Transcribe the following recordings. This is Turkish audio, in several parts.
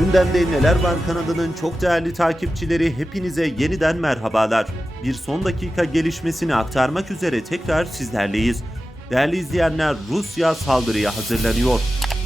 Gündemde Neler Var kanalının çok değerli takipçileri hepinize yeniden merhabalar. Bir son dakika gelişmesini aktarmak üzere tekrar sizlerleyiz. Değerli izleyenler Rusya saldırıya hazırlanıyor.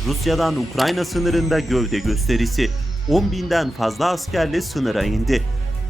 Rusya'dan Ukrayna sınırında gövde gösterisi. 10 binden fazla askerle sınıra indi.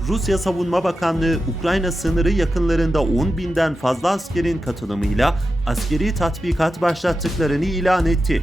Rusya Savunma Bakanlığı Ukrayna sınırı yakınlarında 10 binden fazla askerin katılımıyla askeri tatbikat başlattıklarını ilan etti.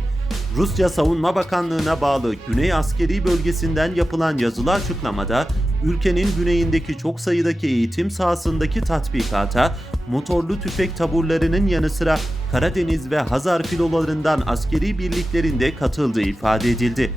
Rusya Savunma Bakanlığı'na bağlı Güney Askeri Bölgesi'nden yapılan yazılı açıklamada, ülkenin güneyindeki çok sayıdaki eğitim sahasındaki tatbikata, motorlu tüfek taburlarının yanı sıra Karadeniz ve Hazar filolarından askeri birliklerinde katıldığı ifade edildi.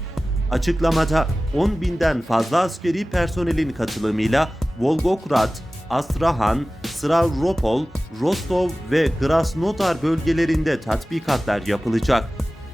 Açıklamada 10 binden fazla askeri personelin katılımıyla Volgograd, Astrahan, Stavropol, Rostov ve Krasnodar bölgelerinde tatbikatlar yapılacak.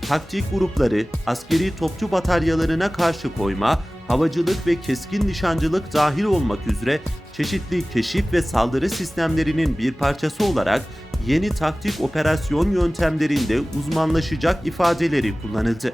Taktik grupları, askeri topçu bataryalarına karşı koyma, havacılık ve keskin nişancılık dahil olmak üzere çeşitli keşif ve saldırı sistemlerinin bir parçası olarak yeni taktik operasyon yöntemlerinde uzmanlaşacak ifadeleri kullanıldı.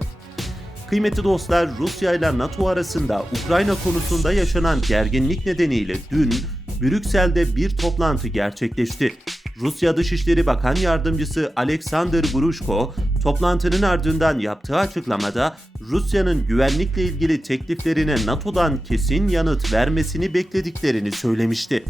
Kıymetli dostlar, Rusya ile NATO arasında Ukrayna konusunda yaşanan gerginlik nedeniyle dün Brüksel'de bir toplantı gerçekleşti. Rusya Dışişleri Bakan Yardımcısı Alexander Grushko, toplantının ardından yaptığı açıklamada Rusya'nın güvenlikle ilgili tekliflerine NATO'dan kesin yanıt vermesini beklediklerini söylemişti.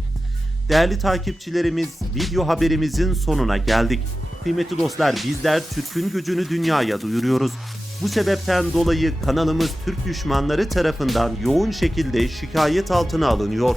Değerli takipçilerimiz, video haberimizin sonuna geldik. Kıymetli dostlar, bizler Türk'ün gücünü dünyaya duyuruyoruz. Bu sebepten dolayı kanalımız Türk düşmanları tarafından yoğun şekilde şikayet altına alınıyor.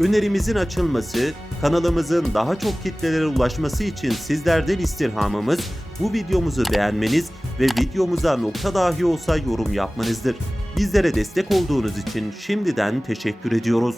Önerimizin açılması, kanalımızın daha çok kitlelere ulaşması için sizlerden istirhamımız bu videomuzu beğenmeniz ve videomuza nokta dahi olsa yorum yapmanızdır. Bizlere destek olduğunuz için şimdiden teşekkür ediyoruz.